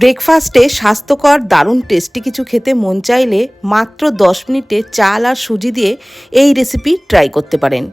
ব্রেকফাস্টে স্বাস্থ্যকর দারুণ টেস্টি কিছু খেতে মন চাইলে মাত্র দশ মিনিটে চাল আর সুজি দিয়ে এই রেসিপি ট্রাই করতে পারেন।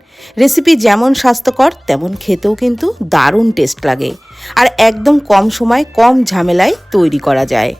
রেসিপি যেমন স্বাস্থ্যকর, তেমন খেতেও কিন্তু দারুণ টেস্ট লাগে। আর একদম কম সময়, কম ঝামেলায় তৈরি করা যায়।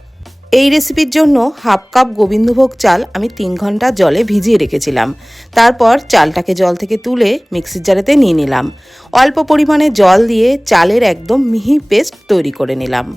এই রেসিপির জন্য হাফ কাপ গোবিন্দভোগ চাল আমি তিন ঘণ্টা জলে ভিজিয়ে রেখেছিলাম। তারপর চালটাকে জল থেকে তুলে মিক্সির জারেতে নিয়ে নিলাম। অল্প পরিমাণে জল দিয়ে চালের একদম মিহি পেস্ট তৈরি করে নিলাম।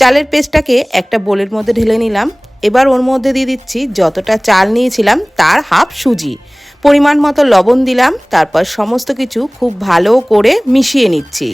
চালের পেস্টটাকে একটা বোলের মধ্যে ঢেলে নিলাম। এবার ওর মধ্যে দিয়ে দিচ্ছি যতটা চাল নিয়েছিলাম, তার হাফ সুজি। পরিমাণ মতো লবণ দিলাম, তারপর সমস্ত কিছু খুব ভালো করে মিশিয়ে নিচ্ছি।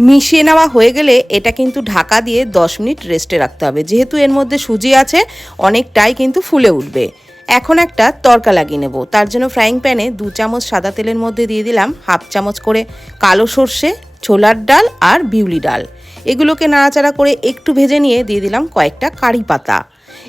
মিশিয়ে নেওয়া হয়ে গেলে এটা কিন্তু ঢাকা দিয়ে 10 মিনিট রেস্টে রাখতে হবে। যেহেতু এর মধ্যে সুজি আছে, অনেকটাই কিন্তু ফুলে উঠবে। এখন একটা তরকা লাগিয়ে নেব। তার জন্য ফ্রাইং প্যানে দু চামচ সাদা তেলের মধ্যে দিয়ে দিলাম, হাফ চামচ করে কালো সর্ষে, ছোলার ডাল আর বিউলি ডাল। এগুলোকে নাড়াচাড়া করে একটু ভেজে নিয়ে দিয়ে দিলাম কয়েকটা কারি পাতা।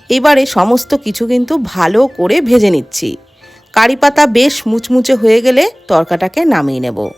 এবারে সমস্ত কিছু কিন্তু ভালো করে ভেজে নিচ্ছি। কারি পাতা বেশ মুচমুচে হয়ে গেলে তরকাটাকে নামিয়ে নেব।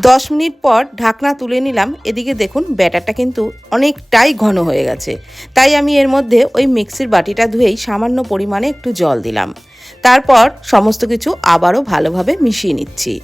দশ মিনিট পর ঢাকনা তুলে নিলাম। এদিকে দেখুন, ব্যাটারটা কিন্তু অনেকটাই ঘন হয়ে গেছে। তাই আমি এর মধ্যে ওই মিক্সির বাটিটা ধুয়েই সামান্য পরিমাণে একটু জল দিলাম। তারপর সমস্ত কিছু আবারও ভালোভাবে মিশিয়ে নিচ্ছি।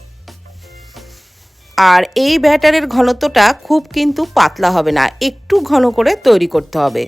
আর এই ব্যাটারের ঘনত্বটা খুব কিন্তু পাতলা হবে না, একটু ঘন করে তৈরি করতে হবে।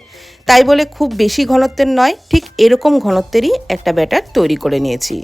তাই বলে খুব বেশি ঘনত্বের নয়, ঠিক এরকম ঘনত্বেরই একটা ব্যাটার তৈরি করে নিয়েছি।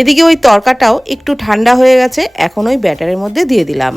এদিকে ওই তরকাটাও একটু ঠান্ডা হয়ে গেছে, এখন ওই ব্যাটারের মধ্যে দিয়ে দিলাম।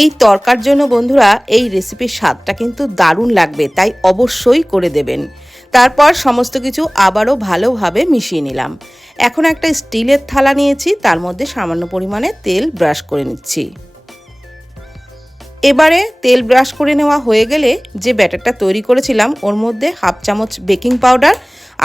এই তরকার জন্য বন্ধুরা, এই রেসিপির স্বাদটা কিন্তু দারুণ লাগবে, তাই অবশ্যই করে দেবেন। তারপর সমস্ত কিছু আবারও ভালোভাবে মিশিয়ে নিলাম। এখন একটা স্টিলের থালা নিয়েছি, তার মধ্যে সামান্য পরিমাণে তেল ব্রাশ করে নিচ্ছি। এবারে তেল ব্রাশ করে নেওয়া হয়ে গেলে যে ব্যাটারটা তৈরি করেছিলাম, ওর মধ্যে হাফ চামচ বেকিং পাউডার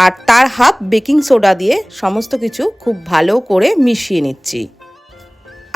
আর তার হাফ বেকিং সোডা দিয়ে সমস্ত কিছু খুব ভালো করে মিশিয়ে নিচ্ছি।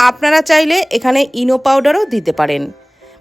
আপনারা চাইলে এখানে ইনো পাউডারও দিতে পারেন।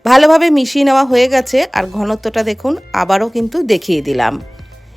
ভালোভাবে মিশিয়ে নেওয়া হয়ে গেছে আর ঘনত্বটা দেখুন, আবারও কিন্তু দেখিয়ে দিলাম।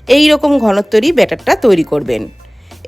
এই রকম ঘনত্বরই ব্যাটারটা তৈরি করবেন।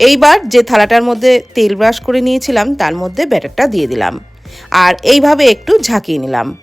এইবার যে থালাটার মধ্যে তেল ব্রাশ করে নিয়েছিলাম, তার মধ্যে ব্যাটারটা দিয়ে দিলাম। আর এইভাবে একটু ঝাঁকিয়ে নিলাম।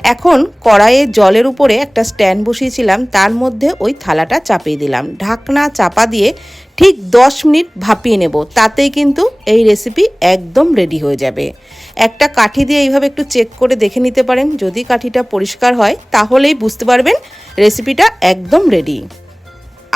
এখন কড়াইয়ে জলের উপরে একটা স্ট্যান্ড বসিয়েছিলাম, তার মধ্যে ওই থালাটা চাপিয়ে দিলাম। ঢাকনা চাপা দিয়ে ঠিক দশ মিনিট ভাপিয়ে নেব, তাতেই কিন্তু এই রেসিপি একদম রেডি হয়ে যাবে। একটা কাঠি দিয়ে এইভাবে একটু চেক করে দেখে নিতে পারেন। যদি কাঠিটা পরিষ্কার হয়, তাহলেই বুঝতে পারবেন রেসিপিটা একদম রেডি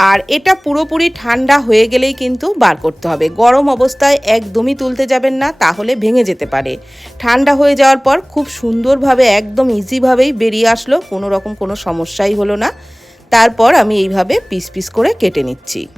আর এটা পুরোপুরি ঠান্ডা হয়ে গেলেই কিন্তু বার করতে হবে। গরম অবস্থায় একদমই তুলতে যাবেন না, তাহলে ভেঙে যেতে পারে। ঠান্ডা হয়ে যাওয়ার পর খুব সুন্দরভাবে, একদম ইজিভাবেই বেরিয়ে আসলো, কোনো রকম কোনো সমস্যাই হলো না। তারপর আমি এইভাবে পিস পিস করে কেটে নিচ্ছি।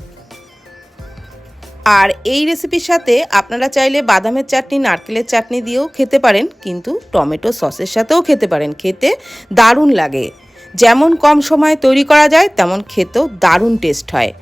আর এই রেসিপির সাথে আপনারা চাইলে বাদামের চাটনি, নারকেলের চাটনি দিয়েও খেতে পারেন, কিন্তু টমেটো সসের সাথেও খেতে পারেন। খেতে দারুণ লাগে। যেমন কম সময়ে তৈরি করা যায়, তেমন খেতেও দারুণ টেস্ট হয়।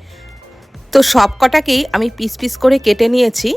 তো সব কটাকেই আমি পিস পিস করে কেটে নিয়েছি,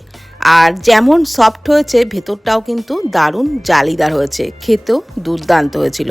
আর যেমন সফট হয়েছে, ভেতরটাও কিন্তু দারুণ জালিদার হয়েছে, খেতেও দুর্দান্ত হয়েছিল।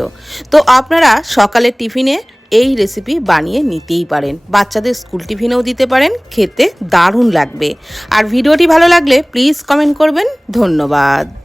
তো আপনারা সকালে টিফিনে এই রেসিপি বানিয়ে নিতেই পারেন। বাচ্চাদের স্কুল টিফিনেও দিতে পারেন, খেতে দারুণ লাগবে। আর ভিডিওটি ভালো লাগলে প্লিজ কমেন্ট করবেন। ধন্যবাদ।